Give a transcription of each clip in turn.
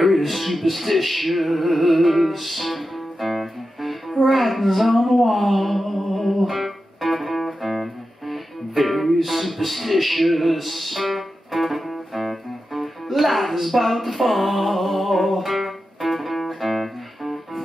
very superstitious. Writings on the wall, very superstitious. Light is about to fall.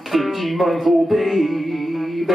Thirteen month old baby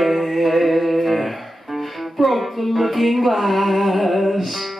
broke the looking glass.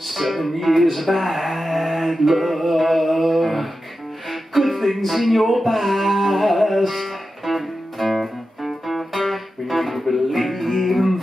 Seven years of bad luck, good things in your past. When you believe in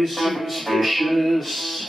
very superstitious.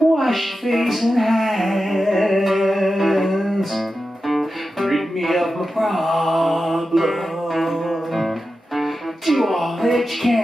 Wash your face and hands. Rid me of my problem. Do all that you can.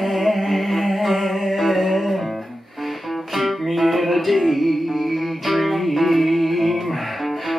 Keep me in a daydream.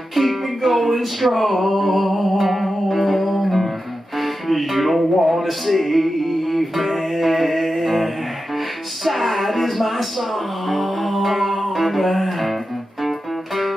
Keep me going strong. You don't wanna save my song.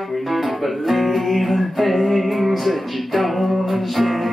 When you believe in things that you don't understand,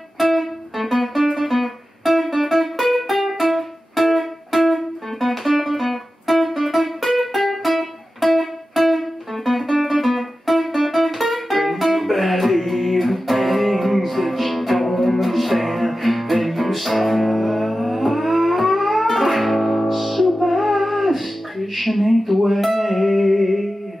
way.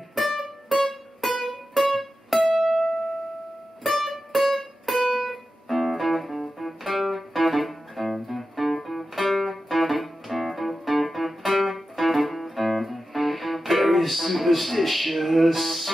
Very superstitious.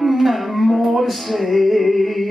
Nothing more to say.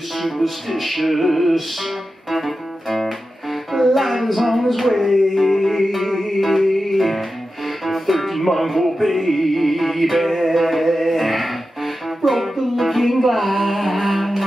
Superstitious. Is on his way. A 13 month old baby broke the looking glass.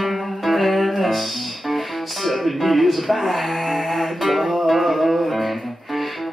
Seven years of bad luck.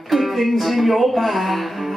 Good things in your past.